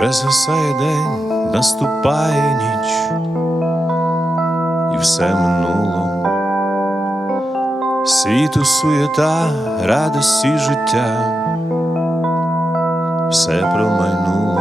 Вже згасає день, наступає ніч, і все минуло. Світу суєта, радості життя, все промайнуло,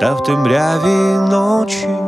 та в темряві ночі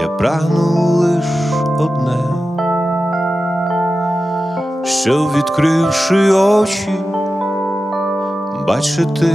я прагну лиш одне, що відкривши очі бачити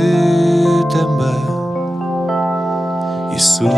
тебе, Ісус.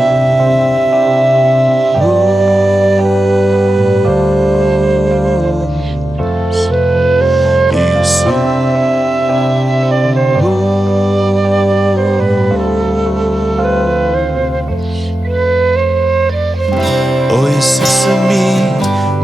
Ісусе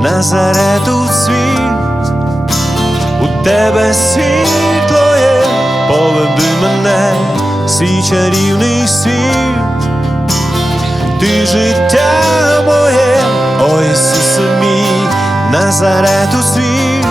Назарету світ, у тебе світло є, поведи мене, свій чарівний світ, ти життя моє, о Ісусе мій, Назарету світ,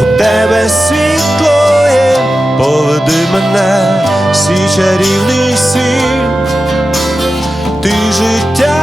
у тебе світло є, поведи мене, свій чарівний світ, ти життя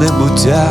небуття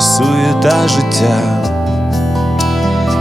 суєта життя,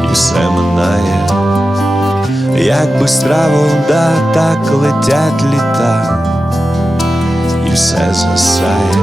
і все минає, як бистра вода, так летять літа, і все згасає,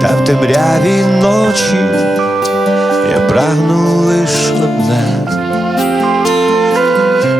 та в темряві ночі я прагну лиш одне,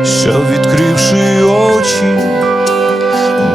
що відкривши очі,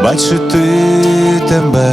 бачити тебе.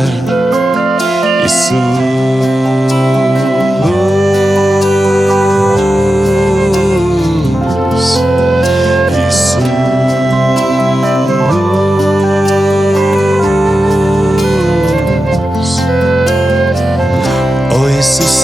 Ісус,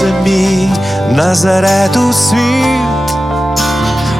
Ісусе мій, Назарету світ,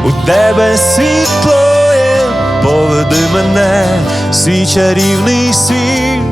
у тебе світло є, поведи мене, свій чарівний світ.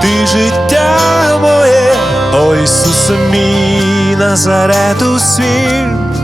Ти життя моє, о Ісусе мій, Назарету світ,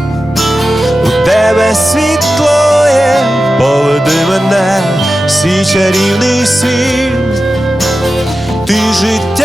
у тебе світло є, поведи мене, свій чарівний світ, ти життя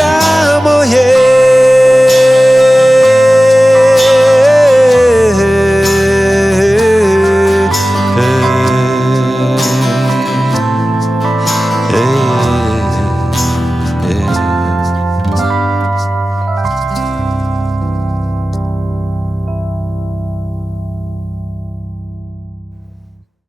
day.